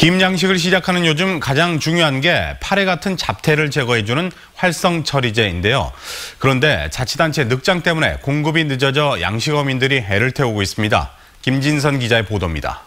김 양식을 시작하는 요즘 가장 중요한 게 파래 같은 잡태를 제거해주는 활성 처리제인데요. 그런데 자치단체 늑장 때문에 공급이 늦어져 양식 어민들이 해를 태우고 있습니다. 김진선 기자의 보도입니다.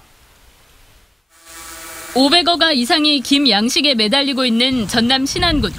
500어가 이상이 김 양식에 매달리고 있는 전남 신안군.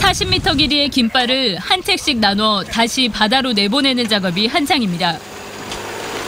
40m 길이의 김발을 한 택씩 나눠 다시 바다로 내보내는 작업이 한창입니다.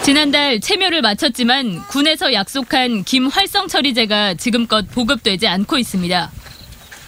지난달 체묘를 마쳤지만 군에서 약속한 김 활성 처리제가 지금껏 보급되지 않고 있습니다.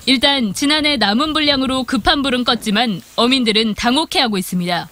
일단 지난해 남은 분량으로 급한 불은 껐지만 어민들은 당혹해하고 있습니다.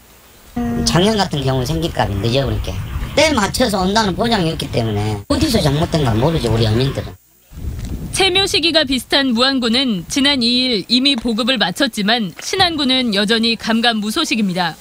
작년 같은 경우 생길 값이 늦어버릴게. 때 맞춰서 온다는 보장이 없기 때문에 어디서 잘못된가 모르지 우리 어민들은. 체묘 시기가 비슷한 무안군은 지난 2일 이미 보급을 마쳤지만 신안군은 여전히 감감무소식입니다.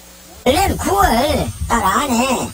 원래는 9월 달 안에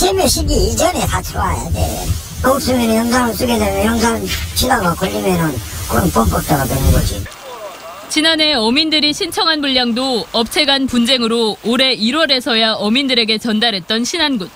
재배 시기 이전에 다 들어와야 돼. 없으면 영상을 쓰게 되면 영상 치다가 걸리면은 그건 범법자가 되는 거지. 지난해 어민들이 신청한 물량도 업체 간 분쟁으로 올해 1월에서야 어민들에게 전달했던 신안군.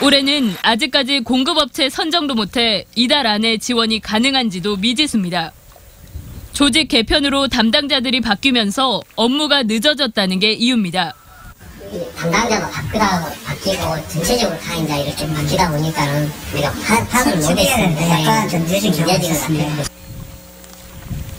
올해는 아직까지 공급업체 선정도 못해 이달 안에 지원이 가능한지도 미지수입니다. 조직 개편으로 담당자들이 바뀌면서 업무가 늦어졌다는 게 이유입니다. 담당자가 바뀌다, 바뀌고 전체적으로 다 이제 이렇게 바뀌다 보니까는 우리가 파, 파악을 못했습니다. 약간 좀 늦은 경우가 있었습니다.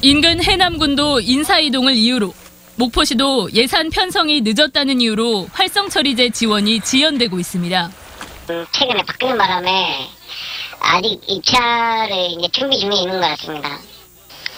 인근 해남군도 인사이동을 이유로 목포시도 예산 편성이 늦었다는 이유로 활성 처리제 지원이 지연되고 있습니다. 음, 최근에 바뀌는 바람에 아직 입찰을 이제 준비 중에 있는 것 같습니다.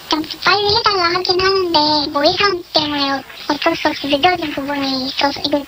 좀 빨리 해달라 하긴 하는데 뭐 예산 때문에 어쩔 수 없이 늦어진 부분이 있어서 이거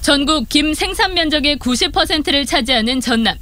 전국 김 생산 면적의 90%를 차지하는 전남.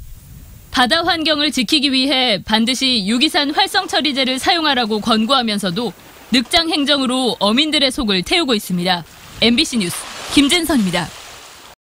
바다 환경을 지키기 위해 반드시 유기산 활성 처리제를 사용하라고 권고하면서도 늑장 행정으로 어민들의 속을 태우고 있습니다. MBC 뉴스 김진선입니다.